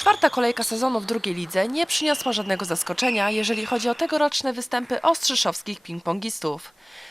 Czwarta kolejka sezonu w drugiej lidze nie przyniosła żadnego zaskoczenia, jeżeli chodzi o tegoroczne występy ostrzyszowskich ping-pongistów.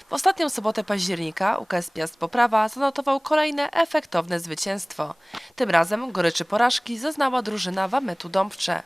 W ostatnią sobotę października UKS Piast Poprawa zanotował kolejne efektowne zwycięstwo. Tym razem goryczy porażki zeznała drużyna Wametu Dąbcze.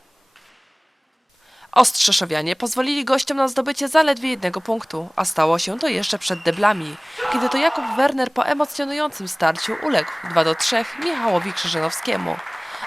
Ostrzeszowianie pozwolili gościom na zdobycie zaledwie jednego punktu, a stało się to jeszcze przed deblami, kiedy to Jakub Werner po emocjonującym starciu uległ 2 do 3 Michałowi Krzyżanowskiemu.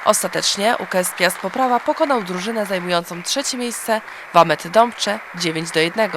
Ostatecznie UKS Piast Poprawa pokonał drużynę zajmującą trzecie miejsce Wamet Dąbcze 9 do 1.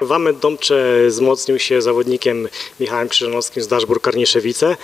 Wamet Dąbcze wzmocnił się zawodnikiem Michałem Krzyżanowskim z Daszbur Karnieszewice,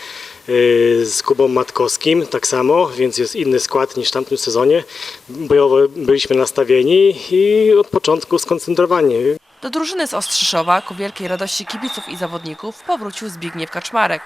yy, z Kubą Matkowskim tak samo, więc jest inny skład niż w tamtym sezonie. Bojowo byliśmy nastawieni i od początku skoncentrowani. Do drużyny z Ostrzyszowa ku wielkiej radości kibiców i zawodników powrócił Zbigniew Kaczmarek,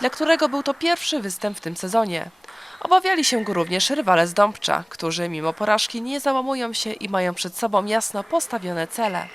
dla którego był to pierwszy występ w tym sezonie. Obawiali się go również rywale z Dąbcza, którzy mimo porażki nie załamują się i mają przed sobą jasno postawione cele.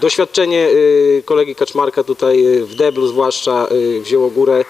Doświadczenie y, kolegi Kaczmarka tutaj y, w deblu zwłaszcza y, wzięło górę,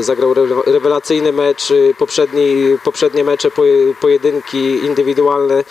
zagrał rewe- rewelacyjny mecz, poprzedni, poprzednie mecze, poje- pojedynki indywidualne,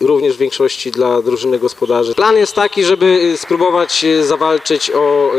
również w większości dla drużyny gospodarzy. Plan jest taki, żeby spróbować zawalczyć o,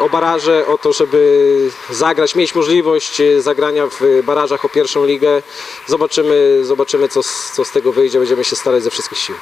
o baraże, o to, żeby zagrać, mieć możliwość zagrania w barażach o pierwszą ligę. Zobaczymy, zobaczymy co, co z tego wyjdzie, będziemy się starać ze wszystkich sił.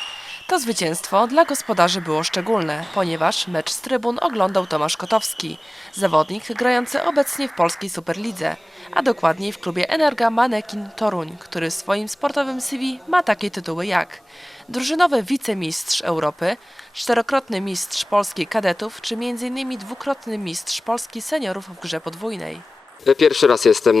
To zwycięstwo dla gospodarzy było szczególne, ponieważ mecz z trybun oglądał Tomasz Kotowski, zawodnik grający obecnie w polskiej Superlidze, a dokładniej w klubie Energa Manekin Toruń, który w swoim sportowym CV ma takie tytuły jak drużynowy wicemistrz Europy, czterokrotny mistrz Polski kadetów czy m.in. dwukrotny mistrz Polski seniorów w grze podwójnej. Pierwszy raz jestem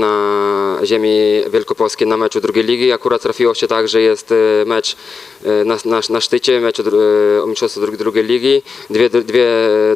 na ziemi wielkopolskiej na meczu drugiej ligi. Akurat trafiło się tak, że jest e, mecz e, na, na, na szczycie, mecz e, o mistrzostwo drugiej, ligi. Dwie, dwie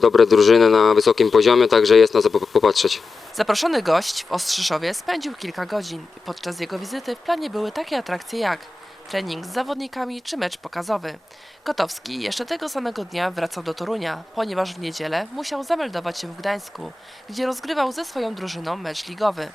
dobre drużyny na wysokim poziomie, także jest na co po- popatrzeć. Zaproszony gość w Ostrzyszowie spędził kilka godzin. Podczas jego wizyty w planie były takie atrakcje jak trening z zawodnikami czy mecz pokazowy. Kotowski jeszcze tego samego dnia wracał do Torunia, ponieważ w niedzielę musiał zameldować się w Gdańsku, gdzie rozgrywał ze swoją drużyną mecz ligowy.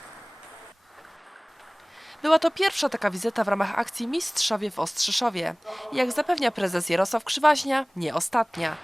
Była to pierwsza taka wizyta w ramach akcji Mistrzowie w Ostrzyszowie. Jak zapewnia prezes Jarosław Krzywaźnia, nie ostatnia.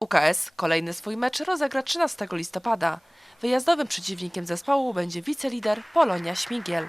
UKS kolejny swój mecz rozegra 13 listopada. Wyjazdowym przeciwnikiem zespołu będzie wicelider Polonia Śmigiel.